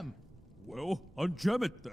jam. Well, unjam it then.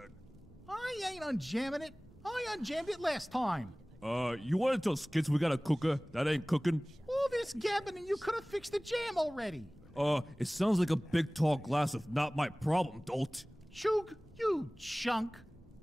I ain't unjamming it. I unjammed it last time. Uh, you wanna tell Skids we got a cooker that ain't cooking? All this gabbing and you could have fixed the jam already. Uh, it sounds like a big tall glass of not my problem, dolt. Chug, you chunk.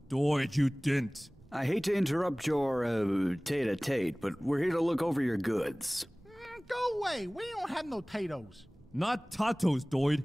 Doid, you didn't. I hate to interrupt your, uh, tete-a-tete, but we're here to look over your goods. Mm, go away. We don't have no potatoes. Not Tatos, Doid.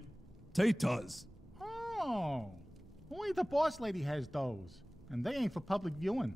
Tatas. Only the boss lady has those, and they ain't for public viewing.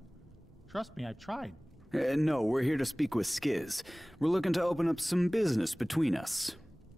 Trust me, I tried. Uh, no, we're here to speak with Skiz. We're looking to open up some business between us.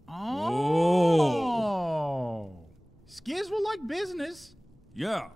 Oh. Skiz will like business. Yeah,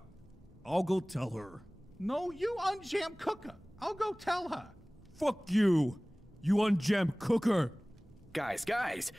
I'll go tell her. No, you unjam cooker. I'll go tell her. Fuck you, you unjam cooker. Guys, guys,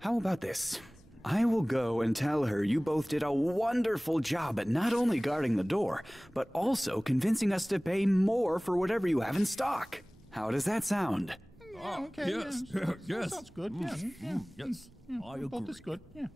how about this? I will go and tell her you both did a wonderful job at not only guarding the door, but also convincing us to pay more for whatever you have in stock. How does that sound? Yeah, okay. yes, yeah, yeah, yes. Sounds good. Mm, yeah, mm, yeah, yes, yeah, I Both agree. is good. Yeah.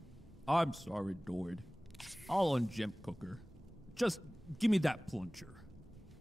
I'm sorry, Doid. I'll unjam cooker. Just give me that plunger.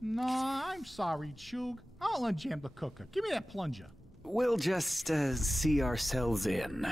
Nah, I'm sorry, Chug. I'll unjam the cooker. Give me that plunger. We'll just uh, see ourselves in.